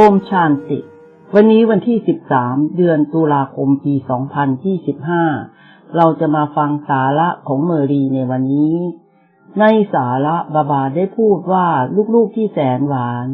โอมชานติ วันนี้วันที่ 13 เดือนตุลาคมปี 2025 เราจะมาฟังสาระของเมอรีในวันนี้ ในสาระบาบาได้พูดว่าลูกๆที่แสนหวาน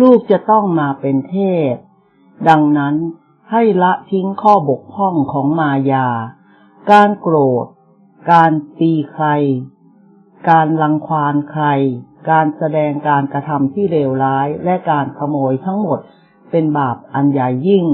ลูกจะต้องมาเป็นเทพ ดังนั้นให้ละทิ้งข้อบกพร่องของมายา การโกรธ การตีใคร การลังควานใคร การแสดงการกระทำที่เลวร้ายและการขโมยทั้งหมดเป็นบาปอันใหญ่ยิ่ง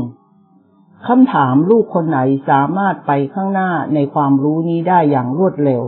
คำถามลูกคนไหนสามารถไปข้างหน้าในความรู้นี้ได้อย่างรวดเร็ว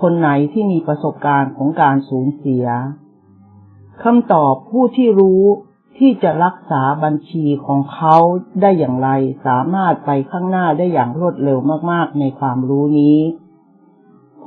คนไหนที่มีประสบการณ์ของการสูญเสียคำตอบผู้ที่รู้ที่จะรักษาบัญชีของเขาได้อย่างไร สามารถไปข้างหน้าได้อย่างรวดเร็วมาก ๆ ในความรู้นี้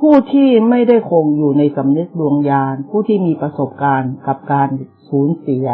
ผู้ที่ไม่ได้คงอยู่ในสำนึกดวงญาณ ผู้ที่มีประสบการณ์กับการสูญเสีย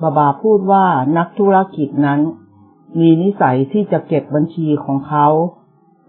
บาบาพูดว่านักธุรกิจนั้น มีนิสัยที่จะเก็บบัญชีของเขา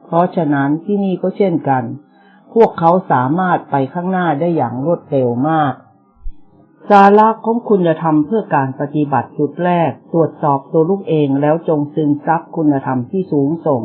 เพราะฉะนั้นที่นี่ก็เช่นกัน พวกเขาสามารถไปข้างหน้าได้อย่างรวดเร็วมาก สาระของคุณธรรมเพื่อการปฏิบัติจุดแรก ตรวจสอบตัวลูกเองแล้วจงซึมซับคุณธรรมที่สูงส่ง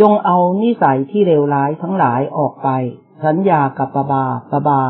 จงเอานิสัยที่เลวร้ายทั้งหลายออกไปสัญญากับบาบาบาบา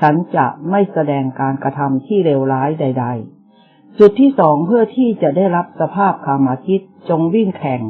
ฉันจะไม่แสดงการกระทำที่เลวร้ายใด ๆ จุดที่สองเพื่อที่จะได้รับสภาพคามาทิตจงวิ่งแข่ง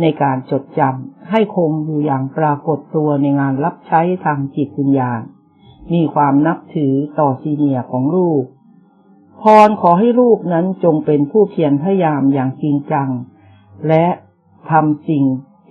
ในการจดจำให้คงอยู่อย่างปรากฏตัวในงานรับใช้ทางจิตวิญญาณ มีความนับถือต่อซีเนียของลูก พรขอให้ลูกนั้นจงเป็นผู้เพียรพยายามอย่างจริงจัง และทำสิ่ง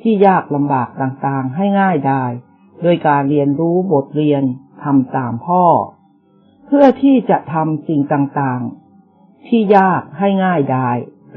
ที่ยากลำบากต่างๆ ให้ง่ายได้ โดยการเรียนรู้บทเรียนทำตามพ่อ เพื่อที่จะทำสิ่งต่างๆ ที่ยากให้ง่ายได้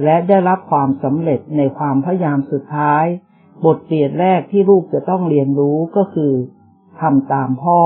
และได้รับความสำเร็จในความพยายามสุดท้าย บทเรียนแรกที่ลูกจะต้องเรียนรู้ก็คือทำตามพ่อ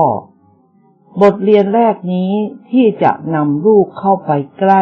บทเรียนแรกนี้ที่จะนำลูกเข้าไปใกล้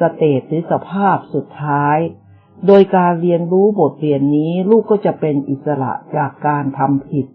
สเตจหรือสภาพสุดท้าย โดยการเรียนรู้บทเรียนนี้ลูกก็จะเป็นอิสระจากการทำผิด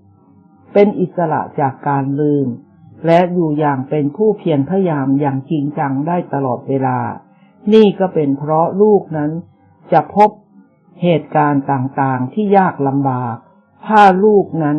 เป็นอิสระจากการลืม และอยู่อย่างเป็นผู้เพียรพยายามอย่างจริงจังได้ตลอดเวลา นี่ก็เป็นเพราะลูกนั้นจะพบเหตุการณ์ต่างๆที่ยากลำบาก ถ้าลูกนั้น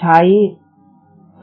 ใช้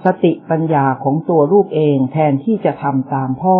สติปัญญาของตัวลูกเองแทนที่จะทำตามพ่อ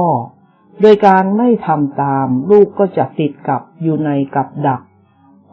โดยการไม่ทำตาม ลูกก็จะติดกับอยู่ในกับดัก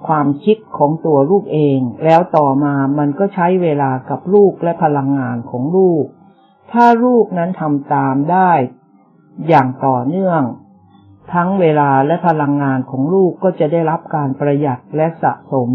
ความคิดของตัวลูกเอง แล้วต่อมามันก็ใช้เวลากับลูกและพลังงานของลูก ถ้าลูกนั้นทำตามได้ อย่างต่อเนื่อง ทั้งเวลาและพลังงานของลูกก็จะได้รับการประหยัดและสะสม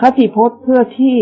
คติพจน์เพื่อที่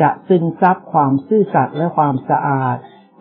จะซึมซับความซื่อสัตย์และความสะอาด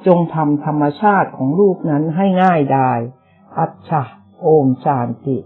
จงทำธรรมชาติของลูกนั้นให้ง่ายได้ อัจฉะโอมชานติ